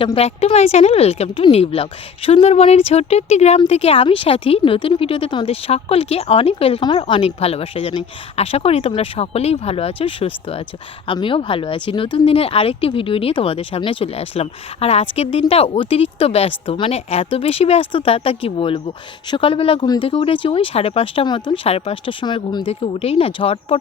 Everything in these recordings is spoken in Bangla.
Welcome back to my channel welcome to new blog সুন্দরবনের ছোট্ট একটি গ্রাম থেকে আমি সাথী, নতুন ভিডিওতে তোমাদের সকলকে অনেক ওয়েলকাম আর অনেক ভালোবাসা জানাই। আশা করি তোমরা সকলেই ভালো আছো, সুস্থ আছো। আমিও ভালো আছি। নতুন দিনের আরেকটি ভিডিও নিয়ে তোমাদের সামনে চলে আসলাম। আর আজকের দিনটা অতিরিক্ত ব্যস্ত মানে এত বেশি ব্যস্ততা, তা কি বলব? সকালবেলা ঘুম থেকে উঠেছি ওই সাড়ে পাঁচটা মতন, সাড়ে পাঁচটার সময় ঘুম থেকে উঠেই না ঝটপট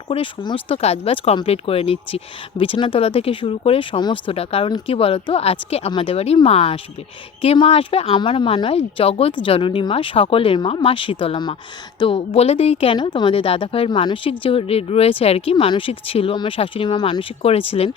করে সমস্ত কাজবাজ কমপ্লিট করে নিচ্ছি। বিছানা তোলা থেকে শুরু করে সমস্তটা, কারণ কি বলতো? আজকে আমাদের বাড়ি মা আসবে। কে মা আসবে? আমার মা নয়, জগৎ জননী মা, সকলের মা মা শীতলা মা। তো বলে দিই কেন? তোমাদের দাদা ভাইয়ের মানসিক যে রয়েছে আর কি, মানসিক ছিল, আমার শাশুড়ি মা মানসিক করেছিলেন।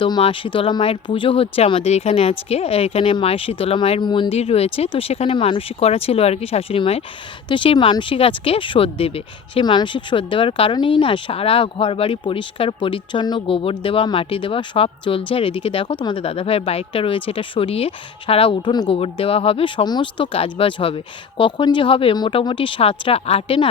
তো মা শীতলা মায়ের পুজো হচ্ছে আমাদের এখানে আজকে। এখানে মায়ের শীতলা মায়ের মন্দির রয়েছে, তো সেখানে মানসিক করা ছিল আর কি শাশুড়ি মায়ের। তো সেই মানসিক আজকে শোধ দেবে। সেই মানসিক শোধ দেওয়ার কারণেই না সারা ঘর বাড়ি পরিষ্কার, পরিচ্ছন্ন, গোবর দেওয়া, মাটি দেওয়া সব চলছে। আর এদিকে দেখো তোমাদের দাদাভাইয়ের বাইকটা রয়েছে, এটা সরিয়ে সারা উঠোন গোবর দেওয়া হবে, সমস্ত কাজবাজ হবে। কখন যে হবে মোটামুটি সাতটা আটে না,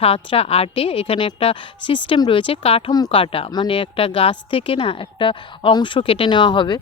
সাতটা আটে এখানে একটা সিস্টেম রয়েছে কাঠম কাটা মানে একটা গাছ থেকে না একটা অংশ কেটে নেওয়া হবে।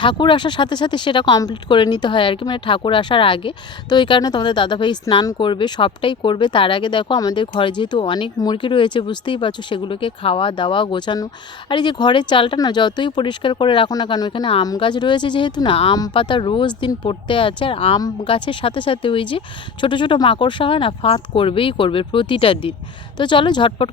ঠাকুর আসার সাথে সাথে সেটা কমপ্লিট করে নিতে হয় আর কি মানে ঠাকুর আসার আগে। তো এই কারণে তোমাদের দাদাভাই স্নান করবে, সবটাই করবে। তার আগে দেখো আমাদের ঘরে যেহেতু অনেক মুরগি রয়েছে, বুঝতেই পারছ, সেগুলোকে খাওয়া দাওয়া গোছানো। আর এই যে ঘরের চালটা না, যতই পরিষ্কার করে রাখো না কেন, এখানে আম গাছ রয়েছে যেহেতু না, আম পাতা রোজ দিন পড়তে আছে। আর আম গাছের সাথে সাথে ওই যে ছোট ছোট মাকড়সা হয় না, ফাঁদ করবেই করবে প্রতিটা দিন। তো চলো ঝটপট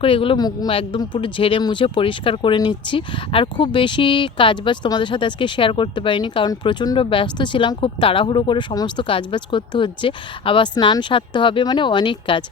করে এগুলো একদম পুরো ঝেড়ে মুছে পরিষ্কার করে নিচ্ছি। আর খুব বেশি কাজবাজ তোমাদের সাথে আজকে শেয়ার করতে পারিনি কারণ প্রচণ্ড ব্যস্ত ছিলাম, খুব তাড়াহুড়ো করে সমস্ত কাজবাজ করতে হচ্ছে, আবার স্নান সারতে হবে মানে অনেক কাজ।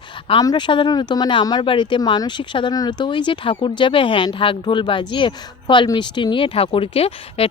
আমরা সাধারণত মানে আমার বাড়িতে মানসিক সাধারণত ওই যে ঠাকুর যাবে হ্যাঁ ঢাক ঢোল বাজিয়ে ফল মিষ্টি নিয়ে ঠাকুরকে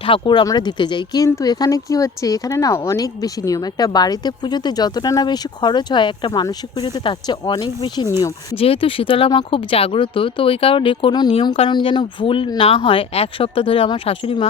ঠাকুর আমরা দিতে যাই। কিন্তু এখানে কি হচ্ছে, এখানে না অনেক বেশি নিয়ম। একটা বাড়িতে পুজোতে যতটা না বেশি খরচ হয়, একটা মানসিক পুজোতে তার চেয়ে অনেক বেশি নিয়ম। যেহেতু শীতলা মা খুব জাগ্রত, তো ওই কারণে কোনো নিয়ম কানুন যেন ভুল না হয়, এক সপ্তাহ ধরে আমার শাশুড়ি মা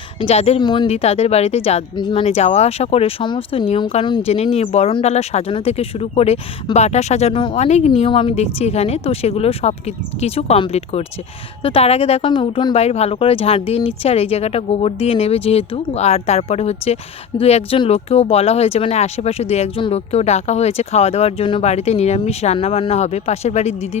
যাদের মন্দির তাদের বাড়িতে যা মানে যাওয়া আসা করে সমস্ত নিয়মকানুন জেনে নিয়ে বরণডালা সাজানো থেকে শুরু করে বাটা সাজানো অনেক নিয়ম আমি দেখছি এখানে। তো সেগুলো সব কিছু কমপ্লিট করছে। তো তার আগে দেখো আমি উঠোন বাইর ভালো করে ঝাড় দিয়ে নিচ্ছি আর এই জায়গাটা গোবর দিয়ে নেবে যেহেতু। আর তারপরে হচ্ছে দু একজন লোককেও বলা হয়েছে মানে আশেপাশে দু একজন লোককেও ডাকা হয়েছে খাওয়া দাওয়ার জন্য। বাড়িতে নিরামিষ রান্নাবান্না হবে। পাশের বাড়ির দিদি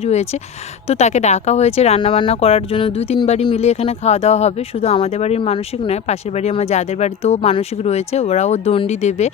রয়েছে, তো তাকে ডাকা হয়েছে রান্নাবান্না করার জন্য। দু তিন বাড়ি মিলে এখানে খাওয়া দাওয়া হবে। শুধু আমাদের বাড়ির মানসিক নয়, পাশের বাড়ি আমার যাদের বাড়িতেও মানসিক রয়েছে, ওরাও দণ্ডি দেবে,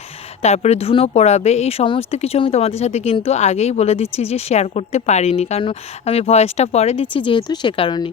তারপরে ধুনো পড়াবে এই সমস্ত কিছু আমি তোমাদের সাথে কিন্তু আগেই বলে দিচ্ছি যে শেয়ার করতে পারিনি। কারণ আমি ভয়েসটা পরে দিচ্ছি যেহেতু সে কারণে।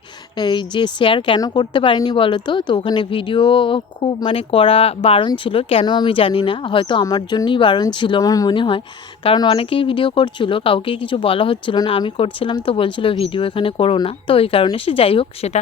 এই যে শেয়ার কেন করতে পারিনি বলো তো তো ওখানে ভিডিও খুব মানে করা বারণ ছিল। কেন আমি জানি না। হয়তো আমার জন্যই বারণ ছিল আমার মনে হয়। কারণ অনেকেই ভিডিও করছিল, কাউকেই কিছু বলা হচ্ছিল না। আমি করছিলাম তো বলছিল, ভিডিও এখানে করো না। তো ওই কারণে সে যাই হোক, সেটা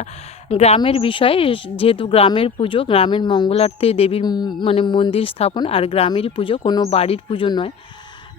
গ্রামের বিষয়, যেহেতু গ্রামের পুজো, গ্রামের মঙ্গলার্থে দেবীর মানে মন্দির স্থাপন, আর গ্রামেরই পুজো, কোনো বাড়ির পুজো নয়।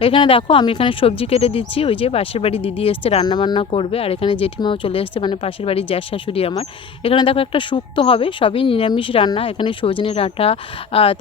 এখানে দেখো, আমি এখানে সবজি কেটে দিচ্ছি, ওই যে পাশের বাড়ি দিদি এসছে, রান্নাবান্না করবে, আর এখানে জেঠিমাও চলে এসছে মানে পাশের বাড়ির জ্যাঠ শাশুড়ি আমার। এখানে দেখো একটা শুক্তো হবে, সবই নিরামিষ রান্না, এখানে সজনে ডাঁটা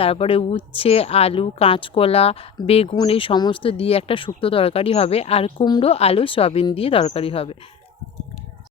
তারপরে উচ্ছে, আলু, কাঁচকলা, বেগুন, এই সমস্ত দিয়ে একটা শুক্তো তরকারি হবে, আর কুমড়ো, আলু, সয়াবিন দিয়ে তরকারি হবে।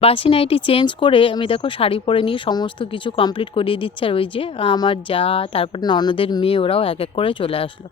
বাসি নাইটি চেঞ্জ করে আমি দেখো শাড়ি পরে নিয়ে সমস্ত কিছু কমপ্লিট করিয়ে দিচ্ছে। আর ওই যে আমার যা, তারপর ননদের মেয়ে, ওরাও এক এক করে চলে আসলো।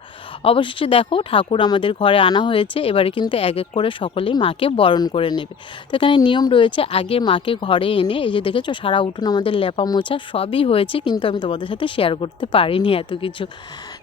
অবশেষে দেখো ঠাকুর আমাদের ঘরে আনা হয়েছে। এবারে কিন্তু এক এক করে সকলেই মাকে বরণ করে নেবে। তো এখানে নিয়ম রয়েছে, আগে মাকে ঘরে এনে, এই যে দেখেছ সারা উঠোন আমাদের লেপা মোছা সবই হয়েছে, কিন্তু আমি তোমাদের সাথে শেয়ার করতে পারিনি এত কিছু।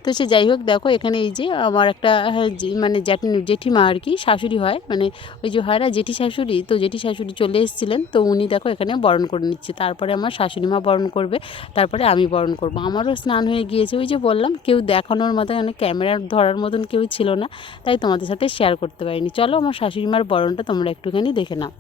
তো সে যাই হোক দেখো এখানে এই যে আমার একটা হ্যাঁ, মানে জ্যাঠি জেঠিমা আর কি শাশুড়ি হয়। মানে ওই যে হয় না জেঠি শাশুড়ি? তো জেঠি শাশুড়ি চলে এসেছিলেন তো উনি দেখো এখানে বরণ করে নিচ্ছে। তারপরে আমার শাশুড়ি মা বরণ করবে তারপরে আমি বরণ করব। আমারও স্নান হয়ে গিয়েছে। ওই যে বললাম কেউ দেখানোর মতো মানে ক্যামেরা ধরার মতন কেউ ছিল না তাই তোমাদের সাথে শেয়ার করতে পারিনি। চলো আমার শাশুড়ি মার বরণটা তোমরা একটুখানি দেখে নাও।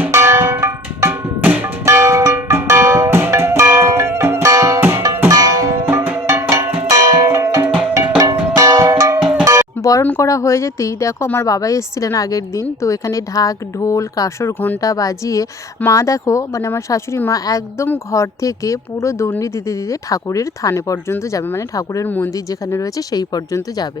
হয়ে যেতেই দেখো আমার বাবাই এসেছিলেন আগের দিন। তো এখানে ঢাক, ঢোল, কাঁসর ঘণ্টা বাজিয়ে মা দেখো মানে আমার শাশুড়ি মা একদম ঘর থেকে পুরো দণ্ডি দিতে দিতে ঠাকুরের থানে পর্যন্ত যাবে। মানে ঠাকুরের মন্দির যেখানে রয়েছে সেই পর্যন্ত যাবে।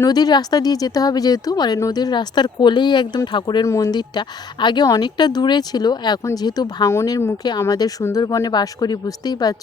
নদীর রাস্তা দিয়ে যেতে হবে যেহেতু মানে নদীর রাস্তার কোলেই একদম ঠাকুরের মন্দিরটা। আগে অনেকটা দূরে ছিল, এখন যেহেতু ভাঙনের মুখে আমাদের সুন্দরবনে বাস করি, বুঝতেই পারছ?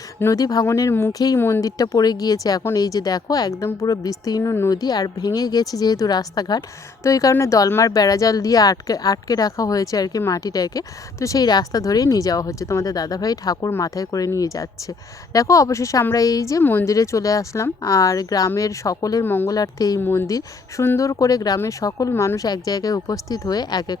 নদী ভাঙনের মুখেই মন্দিরটা পড়ে গিয়েছে। এখন এই যে দেখো, একদম পুরো বিস্তীর্ণ নদী আর ভেঙে গেছে যেহেতু রাস্তাঘাট। তো এই কারণে দলমার বেড়াজাল দিয়ে আটকে আটকে রাখা হয়েছে আর কি মাটিটাকে। তো সেই রাস্তা ধরেই নিয়ে যাওয়া হচ্ছে। তোমাদের দাদাভাই ঠাকুর মাথায় করে নিয়ে যাচ্ছে। দেখো, অবশেষে আমরা এই যে মন্দিরে চলে আসলাম। আর গ্রামের সকলের মঙ্গলার্থে এই মন্দির। সুন্দর করে গ্রামের সকল মানুষ এক জায়গায় উপস্থিত হয়ে এক এক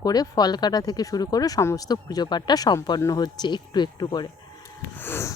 করে ফল কাটা থেকে শুরু করে সমস্ত পুজো পাঠটা সম্পন্ন হচ্ছে একটু একটু করে।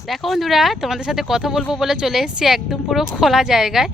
দেখো বন্ধুরা, তোমাদের সাথে কথা বলব বলে চলে এসেছি একদম পুরো খোলা জায়গায়।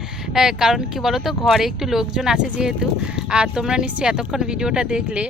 কারণ কি বলো তো ঘরে একটু লোকজন আছে যেহেতু। আর তোমরা নিশ্চয়ই এতক্ষণ ভিডিওটা দেখলে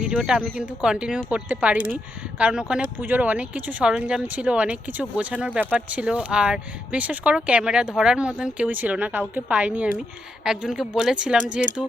ভিডিওটা আমি কিন্তু কন্টিনিউ করতে পারিনি। কারণ ওখানে পুজোর অনেক কিছু সরঞ্জাম ছিল, অনেক কিছু গোছানোর ব্যাপার ছিল। আর বিশ্বাস করো, ক্যামেরা ধরার মতন কেউই ছিল না, কাউকে পাইনি আমি। একজনকে বলেছিলাম যেহেতু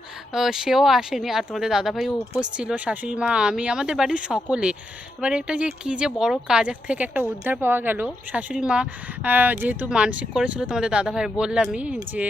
সেও আসেনি। আর তোমাদের দাদাভাইও উপোস ছিল, শাশুড়ি মা, আমি, আমাদের বাড়ির সকলে। এবারে একটা যে কী যে বড় কাজ থেকে একটা উদ্ধার পাওয়া গেল। শাশুড়ি মা যেহেতু মানসিক করেছিল, তোমাদের দাদাভাই বললামই যে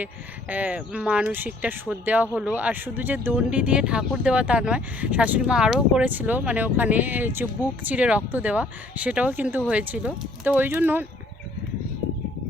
মানসিকটা শোধ দেওয়া হলো। আর শুধু যে দণ্ডি দিয়ে ঠাকুর দেওয়া তা নয়, শাশুড়ি মা আরও করেছিল মানে ওখানে যে বুক চিরে রক্ত দেওয়া, সেটাও কিন্তু হয়েছিল। তো ওই জন্য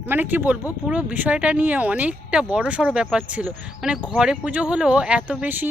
মানে কি বলব, পুরো বিষয়টা নিয়ে অনেকটা বড় সড়ো ব্যাপার ছিল। মানে ঘরে পুজো হলেও এত বেশি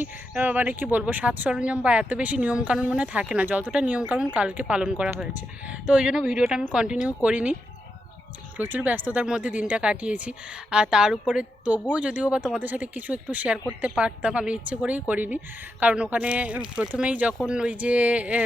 মানে কি বলব সাত সরঞ্জাম বা এত বেশি নিয়মকানুন মনে থাকে না, যতটা নিয়মকানুন কালকে পালন করা হয়েছে। তো ওই জন্য ভিডিওটা আমি কন্টিনিউ করিনি। প্রচুর ব্যস্ততার মধ্যে দিনটা কাটিয়েছি। আর তার উপরে তবুও যদিও বা তোমাদের সাথে কিছু একটু শেয়ার করতে পারতাম, আমি ইচ্ছে করেই করিনি। কারণ ওখানে প্রথমেই যখন ওই যে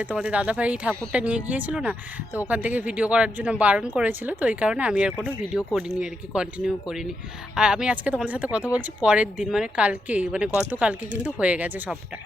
তোমাদের দাদাভাই ঠাকুরটা নিয়ে গিয়েছিল না, তো ওখান থেকে ভিডিও করার জন্য বারণ করেছিল, তো ওই কারণে আমি আর কোনো ভিডিও করিনি আর কি কন্টিনিউ করিনি। আর আমি আজকে তোমাদের সাথে কথা বলছি পরের দিন মানে কালকেই মানে গতকালকে কিন্তু হয়ে গেছে সবটা।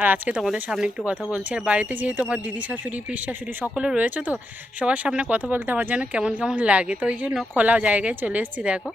আর আজকে তোমাদের সামনে একটু কথা বলছি। আর বাড়িতে যেহেতু আমার দিদি শাশুড়ি, পিস শাশুড়ি সকলে রয়েছে তো সবার সামনে কথা বলতে আমার যেন কেমন কেমন লাগে। তো ওই জন্য খোলা জায়গায় চলে এসেছি, দেখো।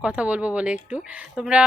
কথা বলব বলে একটু। তোমরা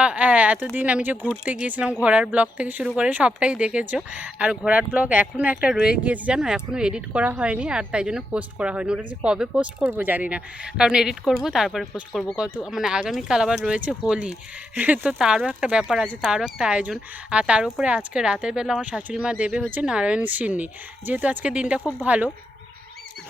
এতদিন আমি যে ঘুরতে গিয়েছিলাম, ঘোড়ার ব্লগ থেকে শুরু করে সবটাই দেখেছ। আর ঘোড়ার ব্লগ এখনও একটা রয়ে গিয়েছে, জানো? এখনও এডিট করা হয়নি আর তাই জন্য পোস্ট করা হয়নি। ওটা যে কবে পোস্ট করব জানি না। কারণ এডিট করব, তারপরে পোস্ট করব। কত মানে আগামীকাল আবার রয়েছে হোলি। তো তারও একটা ব্যাপার আছে, তারও একটা আয়োজন। আর তার উপরে আজকে রাতের বেলা আমার শাশুড়ি মা দেবে হচ্ছে নারায়ণ সিন্নি। যেহেতু আজকে দিনটা খুব ভালো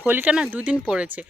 হোলিটা না দুদিন পড়েছে।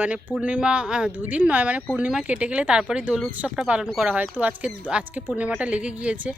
মানে পূর্ণিমা দুদিন নয় মানে পূর্ণিমা কেটে গেলে তারপরে দোল উৎসবটা পালন করা হয়। তো আজকে আজকে পূর্ণিমাটা লেগে গিয়েছে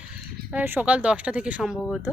সকাল দশটা থেকে সম্ভবত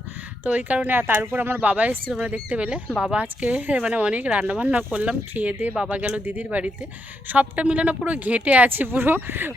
তো ওই কারণে তার উপর আমার বাবা এসেছিল আমরা দেখতে পেলে। বাবা আজকে মানে অনেক রান্নাবান্না করলাম, খেয়ে দিয়ে বাবা গেল দিদির বাড়িতে। সবটা মিলে না পুরো ঘেঁটে আছি পুরো।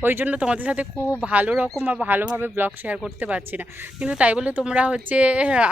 ওই জন্য তোমাদের সাথে খুব ভালো রকম বা ভালোভাবে ব্লগ শেয়ার করতে পারছি না। কিন্তু তাই বলে তোমরা হচ্ছে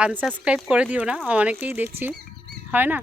আনসাবস্ক্রাইব করে দিও না। অনেকেই দেখছি, হয় না?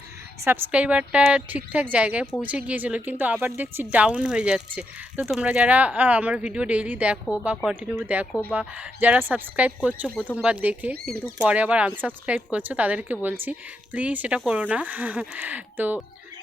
সাবস্ক্রাইবারটা ঠিকঠাক জায়গায় পৌঁছে গিয়েছিল, কিন্তু আবার দেখছি ডাউন হয়ে যাচ্ছে। তো তোমরা যারা আমার ভিডিও ডেইলি দেখো বা কন্টিনিউ দেখো বা যারা সাবস্ক্রাইব করছ প্রথমবার দেখে, কিন্তু পরে আবার আনসাবস্ক্রাইব করছ, তাদেরকে বলছি প্লিজ এটা করো না। তো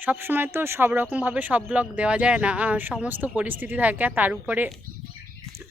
সব সময় তো সব রকমভাবে সব ব্লগ দেওয়া যায় না সমস্ত পরিস্থিতি থাকে আর তার উপরে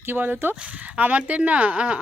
কি বলতো? আমাদের না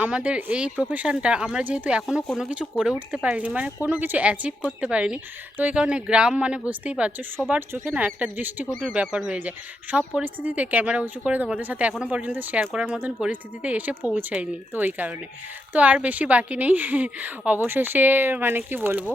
আমাদের এই প্রফেশনটা আমরা যেহেতু এখনও কোনো কিছু করে উঠতে পারিনি মানে কোনো কিছু অ্যাচিভ করতে পারিনি, তো এই কারণে গ্রাম মানে বুঝতেই পারছ, সবার চোখে না একটা দৃষ্টিকটুর ব্যাপার হয়ে যায়। সব পরিস্থিতিতে ক্যামেরা উঁচু করে তোমাদের সাথে এখনও পর্যন্ত শেয়ার করার মতন পরিস্থিতিতে এসে পৌঁছায়নি, তো ওই কারণে। তো আর বেশি বাকি নেই। অবশেষে মানে কি বলব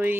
ওই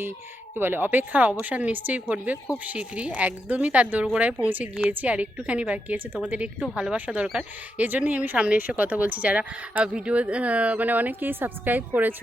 কী বলে, অপেক্ষার অবসান নিশ্চয়ই ঘটবে খুব শীঘ্রই। একদমই তার দোরগোড়ায় পৌঁছে গিয়েছি আর একটুখানি বাকি আছে তোমাদের একটু ভালোবাসা দরকার। এই জন্যই আমি সামনে এসে কথা বলছি। যারা ভিডিও মানে অনেকেই সাবস্ক্রাইব করেছ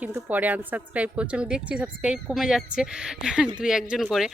কিন্তু পরে আনসাবস্ক্রাইব করছ। আমি দেখছি সাবস্ক্রাইব কমে যাচ্ছে দুই একজন করে।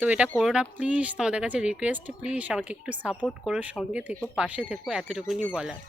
তো এটা করো না প্লিজ তোমাদের কাছে রিকোয়েস্ট প্লিজ আমাকে একটু সাপোর্ট করো, সঙ্গে থেকো, পাশে থেকো, এতটুকুনি বলার।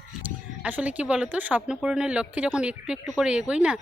আসলে কি বলো তো স্বপ্ন পূরণের লক্ষ্যে যখন একটু একটু করে এগোই না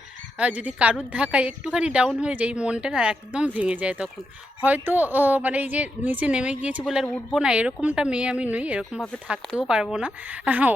যদি কারুর ধাক্কায় একটুখানি ডাউন হয়ে যায় মনটা না একদম ভেঙে যায় তখন। হয়তো মানে এই যে নিচে নেমে গিয়েছি বলে আর উঠবো না, এরকমটা মেয়ে আমি নই, এরকমভাবে থাকতেও পারব না।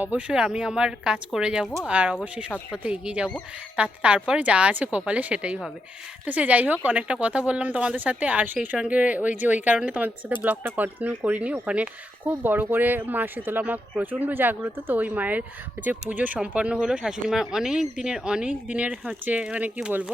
অবশ্যই আমি আমার কাজ করে যাব আর অবশ্যই সৎ পথে এগিয়ে যাব। তাতে তারপরে যা আছে কপালে সেটাই হবে। তো সে যাই হোক, অনেকটা কথা বললাম তোমাদের সাথে আর সেই সঙ্গে ওই যে ওই কারণে তোমাদের সাথে ব্লগটা কন্টিনিউ করিনি। ওখানে খুব বড় করে মা শীতলা মা প্রচণ্ড জাগ্রত, তো ওই মায়ের হচ্ছে হচ্ছে পুজো সম্পন্ন হলো, শাশুড়ি মার অনেক দিনের অনেক দিনের হচ্ছে মানে কি বলব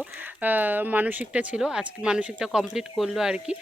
মানসিকটা ছিল। আজকে মানসিকটা কমপ্লিট করল আর কি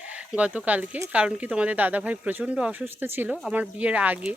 গতকালকে। কারণ কি তোমাদের দাদাভাই প্রচণ্ড অসুস্থ ছিল আমার বিয়ের আগে।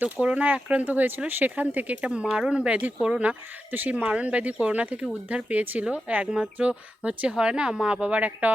তো করোনায় আক্রান্ত হয়েছিল। সেখান থেকে একটা মারণ ব্যাধি করোনা। তো সেই মারণ ব্যাধি করোনা থেকে উদ্ধার পেয়েছিল। একমাত্র হচ্ছে হয় না, মা বাবার একটা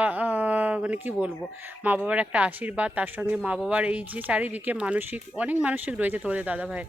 মানে কি বলব, মা বাবার একটা আশীর্বাদ। তার সঙ্গে মা বাবার এই যে চারিদিকে মানসিক, অনেক মানসিক রয়েছে তোমাদের দাদাভাই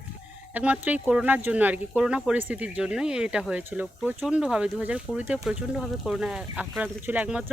একমাত্র এই করোনার জন্য আর কি, করোনা পরিস্থিতির জন্যই এটা হয়েছিল। প্রচণ্ডভাবে দু হাজার কুড়িতে প্রচণ্ডভাবে করোনা আক্রান্ত ছিল। একমাত্র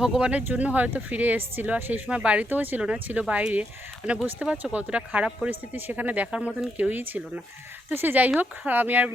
ভগবানের জন্য হয়তো ফিরে এসেছিল, আর সেই সময় বাড়িতেও ছিল না, ছিল বাইরে। মানে বুঝতে পারছ কতটা খারাপ পরিস্থিতি সেখানে দেখার মতন কেউই ছিল না। তো সে যাই হোক, আমি আর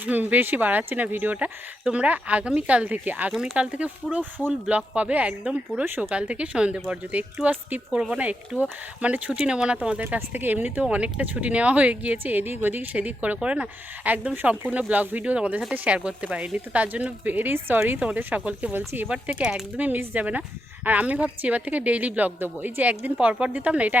বেশি বাড়াচ্ছি না ভিডিওটা। তোমরা আগামীকাল থেকে আগামীকাল থেকে পুরো ফুল ব্লগ পাবে, একদম পুরো সকাল থেকে সন্ধে পর্যন্ত। একটু আর স্কিপ করব না, একটুও মানে ছুটি নেব না তোমাদের কাছ থেকে। এমনিতেও অনেকটা ছুটি নেওয়া হয়ে গিয়েছে, এদিক ওদিক, সেদিক করে করে না একদম সম্পূর্ণ ব্লগ ভিডিও তোমাদের সাথে শেয়ার করতে পারিনি। তো তার জন্য ভেরি সরি তোমাদের সকলকে বলছি, এবার থেকে একদমই মিস যাবে না। আর আমি ভাবছি এবার থেকে ডেইলি ব্লগ দেবো। এই যে একদিন পর পর দিতাম না, এটা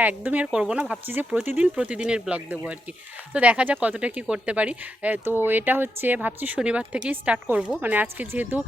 একদমই আর করব না, ভাবছি যে প্রতিদিন, প্রতিদিনের ব্লগ দেবো আর কি। তো দেখা যাক কতটা কি করতে পারি। তো এটা হচ্ছে, ভাবছি শনিবার থেকেই স্টার্ট করব। মানে আজকে যেহেতু,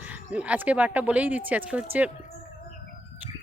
আজকে বারটা বলেই দিচ্ছি, আজকে হচ্ছে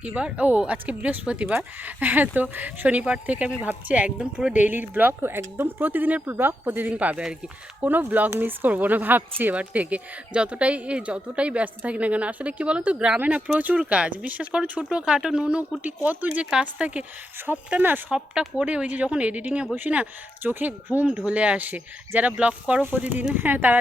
কী ও, আজকে বৃহস্পতিবার। তো শনিবার থেকে আমি ভাবছি একদম পুরো ডেইলির ব্লগ একদম প্রতিদিনের ব্লগ প্রতিদিন পাবে আর কি। কোনো ব্লগ মিস করব না ভাবছি এবার থেকে। যতটাই যতটাই ব্যস্ত থাকি না কেন, আসলে কি বলো তো গ্রামে না প্রচুর কাজ। বিশ্বাস করো ছোটো খাটো নুনো কুটি কত যে কাজ থাকে, সবটা না, সবটা করে ওই যে যখন এডিটিংয়ে বসি না, চোখে ঘুম ঢলে আসে। যারা ব্লগ করো প্রতিদিন হ্যাঁ তারা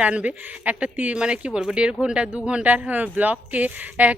জানবে। একটা মানে কি বলব, দেড় ঘণ্টা, দু ঘণ্টার ব্লগকে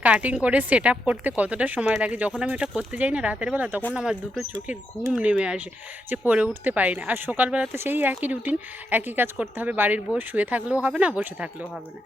কাটিং করে সেট করতে কতটা সময় লাগে। যখন আমি ওটা করতে যাই না রাতের বেলা, তখন আমার দুটো চোখে ঘুম নেমে আসে যে পড়ে উঠতে পারি না। আর সকালবেলাতে সেই একই রুটিন একই কাজ করতে হবে। বাড়ির বউ শুয়ে থাকলেও হবে না, বসে থাকলেও হবে না।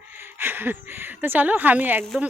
তো চলো, আমি একদম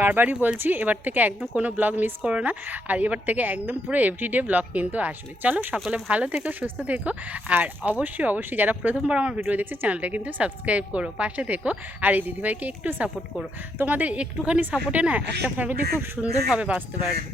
বারবারই বলছি, এবার থেকে একদম কোনো ব্লগ মিস করো না। আর এবার থেকে একদম পুরো এভরিডে ব্লগ কিন্তু আসবে। চলো, সকলে ভালো থেকো, সুস্থ থেকো। আর অবশ্যই অবশ্যই যারা প্রথমবার আমার ভিডিও দেখছে চ্যানেলটা কিন্তু সাবস্ক্রাইব করো, পাশে থেকো। আর এই দিদিভাইকে একটু সাপোর্ট করো। তোমাদের একটুখানি সাপোর্টে না, একটা ফ্যামিলি খুব সুন্দরভাবে বাঁচতে পারবে।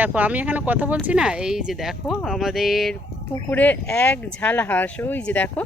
দেখো, আমি এখানে কথা বলছি না, এই যে দেখো, আমাদের পুকুরে এক ঝাল হাঁস, ওই যে দেখো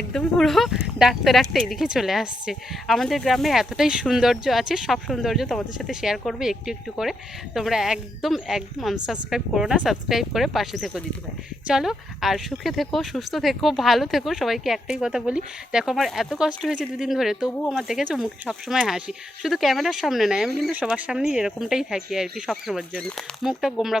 একদম পুরো ডাকতে ডাকতে এদিকে চলে আসছে। আমাদের গ্রামে এতটাই সৌন্দর্য আছে, সব সৌন্দর্য তোমাদের সাথে শেয়ার করবে একটু একটু করে। তোমরা একদম একদম আনসাবস্ক্রাইব করো না সাবস্ক্রাইব করে পাশে থেকো দিতে ভাই। চলো, আর সুখে থেকো, সুস্থ থেকো, ভালো থেকো, সবাইকে একটাই কথা বলি। দেখো আমার এত কষ্ট হয়েছে দুদিন ধরে, তবুও আমার দেখেছ মুখে সবসময় হাসি। শুধু ক্যামেরার সামনে নয়, আমি কিন্তু সবার সামনেই এরকমটাই থাকি আর কি সবসময়ের জন্য। মুখটা গোমরা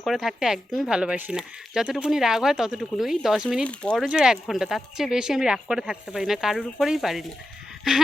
করে থাকতে একদমই ভালোবাসি না। যতটুকুনি রাগ হয় ততটুকুনি ওই দশ মিনিট বড় জোর এক ঘণ্টা, তার চেয়ে বেশি আমি রাগ করে থাকতে পারি না, কারোর উপরেই পারি না।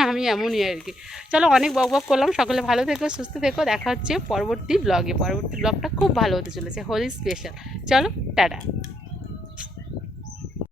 আমি এমনই আর কি। চলো অনেক বক বক করলাম, সকলে ভালো থেকো, সুস্থ থেকো, দেখা হচ্ছে পরবর্তী ব্লগে পরবর্তী ব্লগটা খুব ভালো হতে চলেছে, হোলি স্পেশাল চলো, টাটা।